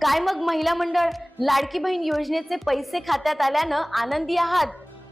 काय मग महिला मंडळ? लाडकी बहीण योजनेचे पैसे खात्यात आल्यानं आनंदी आहात.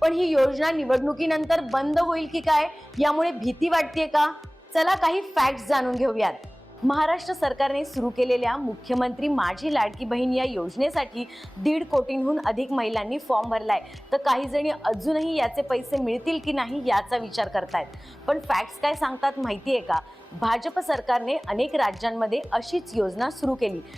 पण ही योजना निवडणुकीनंतर बंद होईल की काय? यामुळे भीती वाटते का? चला काही फॅक्ट्स जाणून घेऊयात. महाराष्ट्र सरकारने सुरू केलेल्या मुख्यमंत्री माझी लाडकी बहीण या योजनेसाठी दीड कोटींहून अधिक महिलांनी फॉर्म भरलाय. तर काही जणी अजूनही याचे पैसे मिळतील की नाही याचा विचार करतायत. पण फॅक्ट्स काय सांगतात माहिती आहे का? भाजप सरकारने अनेक राज्यांमध्ये अशीच योजना सुरू केली.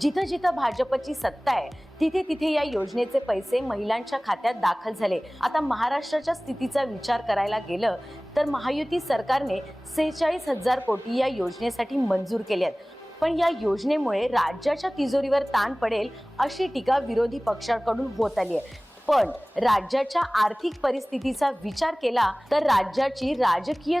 जिथं जिथं भाजपची सत्ता आहे तिथे तिथे या योजनेचे पैसे महिलांच्या खात्यात दाखल झाले. आता महाराष्ट्राच्या स्थितीचा विचार करायला गेलं तर महायुती सरकारने सेहेचाळीस हजार कोटी या योजनेसाठी मंजूर केले आहेत. पण या योजनेमुळे राज्याच्या तिजोरीवर ताण पडेल अशी टीका विरोधी पक्षाकडून होत आली आहे. पण राज्याच्या आर्थिक परिस्थितीचा विचार केला तर राज्याची राजकीय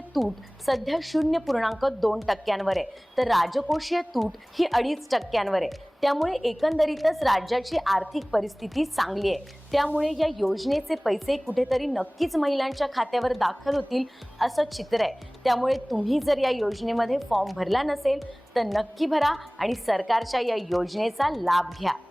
तूट सध्या शून्य पूर्णांक दोन टक्क्यांवर आहे. तर राजकोषीय तूट ही अडीच टक्क्यांवर आहे. त्यामुळे एकंदरीतच राज्याची आर्थिक परिस्थिती चांगली आहे. त्यामुळे या योजनेचे पैसे कुठेतरी नक्कीच महिलांच्या खात्यावर दाखल होतील असं चित्र आहे. त्यामुळे तुम्ही जर या योजनेमध्ये फॉर्म भरला नसेल तर नक्की भरा आणि सरकारच्या या योजनेचा लाभ घ्या.